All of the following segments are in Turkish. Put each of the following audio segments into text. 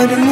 Lord.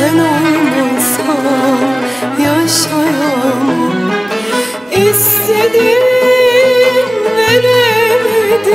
Sen olmasan yaşayamam? İstedim veremedik.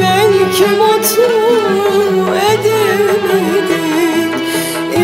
Belki mutlu edemedik.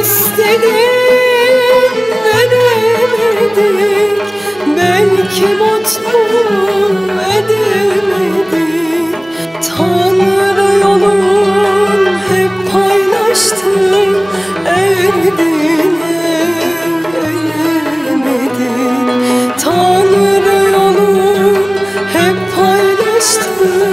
İstedim veremedik. Belki mutlu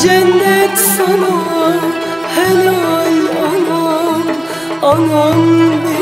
Cennet sana helal anam Anam benim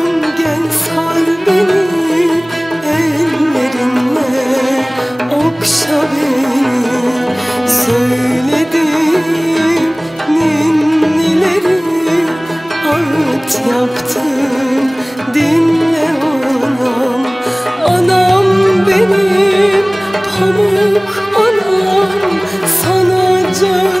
anam sana canım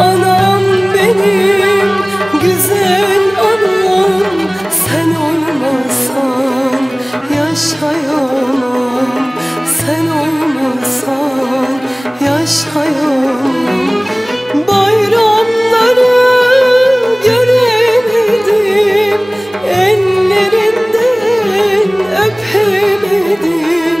öpemedim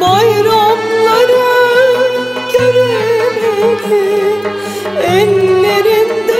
Bayramları göremedim Ellerinden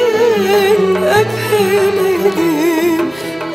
öpemedim.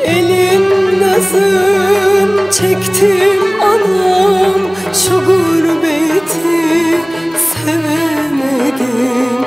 Elin nazın çektim anam Şu gurbeti sevemedim.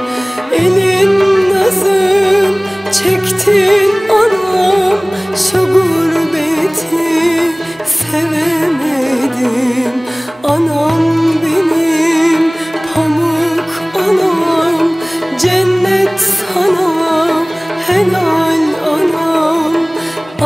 Elin nazın çektin anam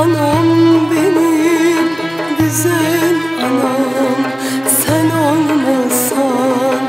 Anam benim güzel anam. Sen olmasan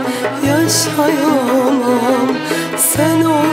yaşayamam. Sen olmasan